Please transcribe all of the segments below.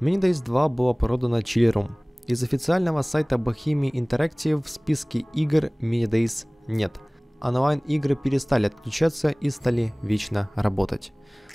Mini 2 было продано Chili Из официального сайта Bohemia Interactive в списке игр Mini нет. Онлайн-игры перестали отключаться и стали вечно работать.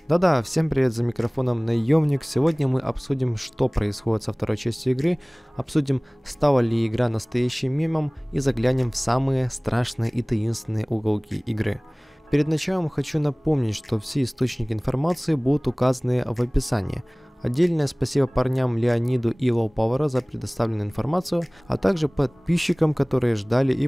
Да-да, всем привет за микрофоном Наемник. Сегодня мы обсудим, что происходит со второй частью игры, обсудим, стала ли игра настоящим мемом и заглянем в самые страшные и таинственные уголки игры. Перед началом хочу напомнить, что все источники информации будут указаны в описании. Отдельное спасибо парням Леониду и Лоу Пауэра за предоставленную информацию, а также подписчикам, которые ждали и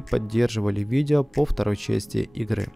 поддерживали видео по второй части игры.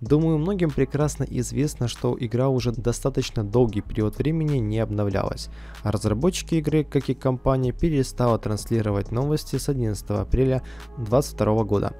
Думаю, многим прекрасно известно, что игра уже достаточно долгий период времени не обновлялась, а разработчики игры, как и компания, перестала транслировать новости с 11 апреля 2022 года.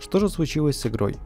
Что же случилось с игрой?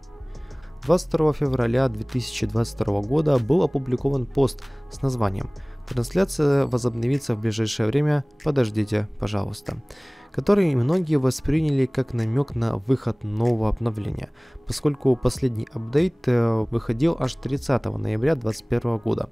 22 февраля 2022 года был опубликован пост с названием «Трансляция возобновится в ближайшее время, подождите, пожалуйста» который многие восприняли как намек на выход нового обновления, поскольку последний апдейт э, выходил аж 30 ноября 2021 года.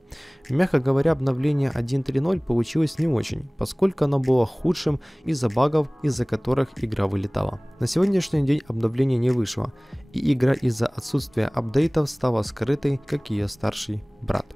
Мягко говоря, обновление 1.3.0 получилось не очень, поскольку оно было худшим из-за багов, из-за которых игра вылетала. На сегодняшний день обновление не вышло, и игра из-за отсутствия апдейтов стала скрытой, как ее старший брат.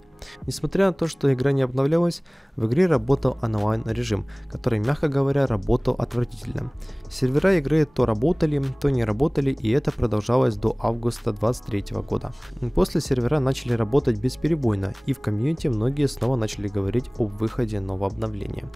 Несмотря на то, что игра не обновлялась, в игре работал онлайн режим, который, мягко говоря, работал отвратительно. Сервера игры то работали, то не работали, и это продолжалось до августа 2023 года. После сервера начали работать бесперебойно, и в комьюнити многие снова начали говорить об выходе нового обновления.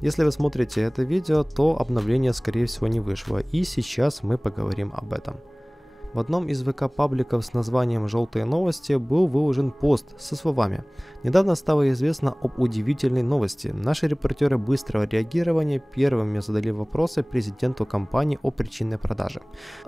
Если вы смотрите это видео, то обновление скорее всего не вышло, и сейчас мы поговорим об этом. В одном из ВК-пабликов с названием «Желтые новости» был выложен пост со словами «Недавно стало известно об удивительной новости. Наши репортеры быстрого реагирования первыми задали вопросы президенту компании о причине продажи».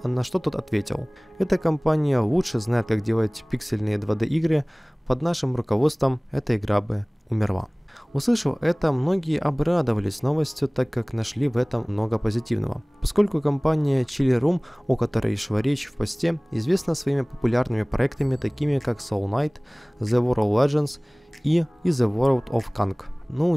На что тот ответил «Эта компания лучше знает, как делать пиксельные 2D-игры. Под нашим руководством эта игра бы умерла». Услышав это, многие обрадовались новостью, так как нашли в этом много позитивного. Поскольку компания Chili Room, о которой шла речь в посте, известна своими популярными проектами, такими как Soul Knight, The World Legends и, The World of Kang. Но у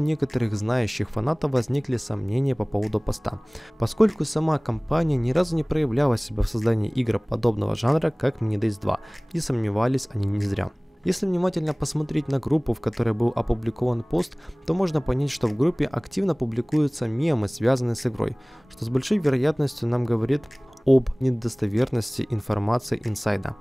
некоторых знающих фанатов возникли сомнения по поводу поста, поскольку сама компания ни разу не проявляла себя в создании игр подобного жанра, как Mini Days 2, и сомневались они не зря. Если внимательно посмотреть на группу, в которой был опубликован пост, то можно понять, что в группе активно публикуются мемы, связанные с игрой, что с большой вероятностью нам говорит об недостоверности информации инсайда.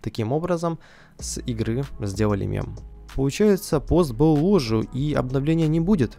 Таким образом, с игры сделали мем. Получается, пост был ложью и обновления не будет.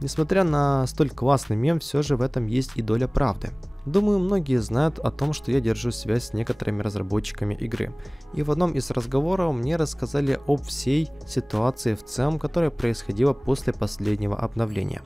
Несмотря на столь классный мем, все же в этом есть и доля правды. Думаю, многие знают о том, что я держу связь с некоторыми разработчиками игры. И в одном из разговоров мне рассказали об всей ситуации в целом, которая происходила после последнего обновления.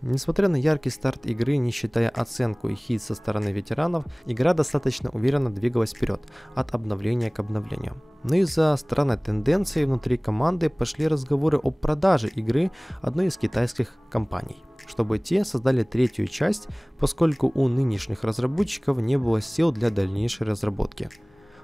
Несмотря на яркий старт игры, не считая оценку и хит со стороны ветеранов, игра достаточно уверенно двигалась вперед, от обновления к обновлению. Но из-за странной тенденции внутри команды пошли разговоры о продаже игры одной из китайских компаний чтобы те создали третью часть, поскольку у нынешних разработчиков не было сил для дальнейшей разработки.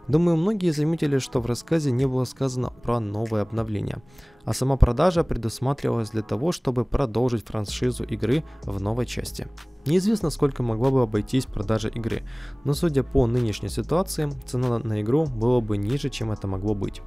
Думаю, многие заметили, что в рассказе не было сказано про новое обновление, а сама продажа предусматривалась для того, чтобы продолжить франшизу игры в новой части. Неизвестно, сколько могла бы обойтись продажа игры, но судя по нынешней ситуации, цена на игру была бы ниже, чем это могло быть.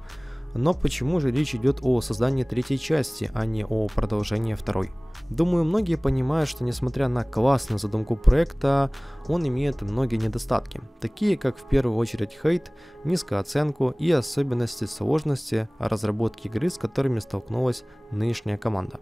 Но почему же речь идет о создании третьей части, а не о продолжении второй? Думаю, многие понимают, что несмотря на классную задумку проекта, он имеет многие недостатки, такие как в первую очередь хейт, низкую оценку и особенности сложности разработки игры, с которыми столкнулась нынешняя команда.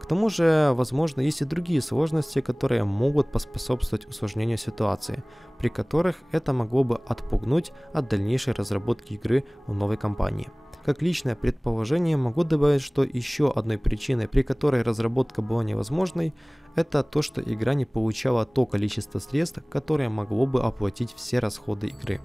К тому же, возможно, есть и другие сложности, которые могут поспособствовать усложнению ситуации, при которых это могло бы отпугнуть от дальнейшей разработки игры в новой компании. Как личное предположение могу добавить, что еще одной причиной, при которой разработка была невозможной, это то, что игра не получала то количество средств, которое могло бы оплатить все расходы игры.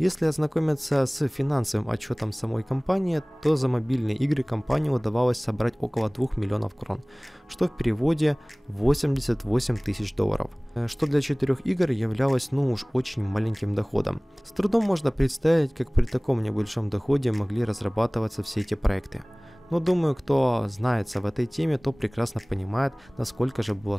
Если ознакомиться с финансовым отчетом самой компании, то за мобильные игры компании удавалось собрать около 2 миллионов крон, что в переводе 88 тысяч долларов, э, что для четырех игр являлось ну уж очень маленьким доходом. С трудом можно представить, как при таком небольшом доходе могли разрабатываться все эти проекты. Но думаю, кто знается в этой теме, то прекрасно понимает, насколько же была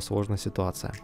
сложная ситуация.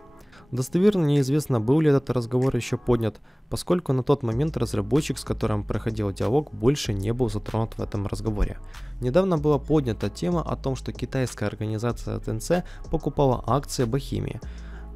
Достоверно неизвестно, был ли этот разговор еще поднят, поскольку на тот момент разработчик, с которым проходил диалог, больше не был затронут в этом разговоре. Недавно была поднята тема о том, что китайская организация ТНЦ покупала акции Бохимии.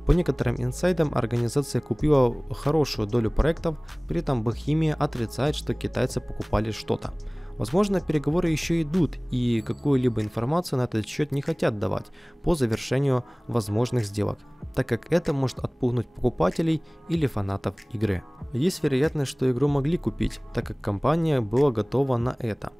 По некоторым инсайдам организация купила хорошую долю проектов, при этом Бохимия отрицает, что китайцы покупали что-то. Возможно, переговоры еще идут и какую-либо информацию на этот счет не хотят давать по завершению возможных сделок, так как это может отпугнуть покупателей или фанатов игры. Есть вероятность, что игру могли купить, так как компания была готова на это.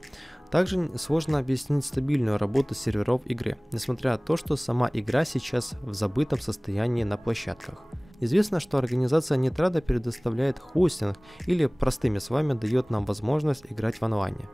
Также сложно объяснить стабильную работу серверов игры, несмотря на то, что сама игра сейчас в забытом состоянии на площадках. Известно, что организация Нитрада предоставляет хостинг или простыми словами дает нам возможность играть в онлайне.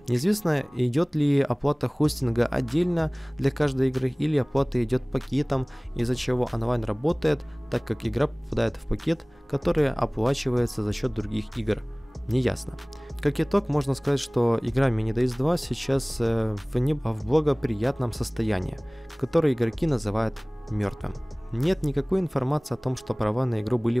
Неизвестно, идет ли оплата хостинга отдельно для каждой игры или оплата идет пакетом, из-за чего онлайн работает, так как игра попадает в пакет, который оплачивается за счет других игр. Неясно. Как итог, можно сказать, что игра Mini Days 2 сейчас э, в, не, в благоприятном состоянии, который игроки называют мертвым. Нет никакой информации о том, что права на игру были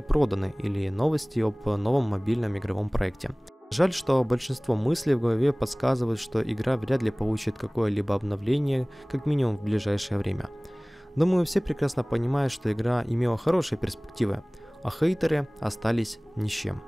проданы или новости об новом мобильном игровом проекте. Жаль, что большинство мыслей в голове подсказывают, что игра вряд ли получит какое-либо обновление, как минимум в ближайшее время. Думаю, все прекрасно понимают, что игра имела хорошие перспективы, а хейтеры остались ни с чем.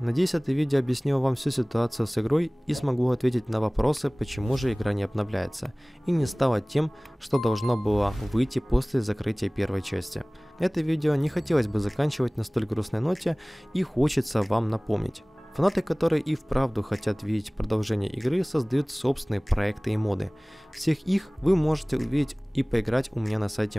Надеюсь, это видео объяснило вам всю ситуацию с игрой и смогу ответить на вопросы, почему же игра не обновляется, и не стало тем, что должно было выйти после закрытия первой части. Это видео не хотелось бы заканчивать на столь грустной ноте и хочется вам напомнить. Фанаты, которые и вправду хотят видеть продолжение игры, создают собственные проекты и моды. Всех их вы можете увидеть и поиграть у меня на сайте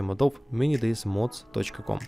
модов minidaysmods.com.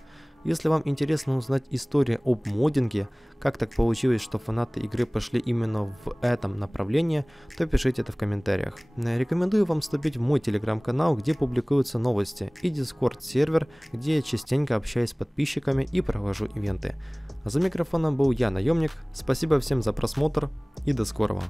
Если вам интересно узнать историю об моддинге, как так получилось, что фанаты игры пошли именно в этом направлении, то пишите это в комментариях. Рекомендую вам вступить в мой телеграм-канал, где публикуются новости, и дискорд сервер, где я частенько общаюсь с подписчиками и провожу ивенты. За микрофоном был я, Наемник, спасибо всем за просмотр и до скорого.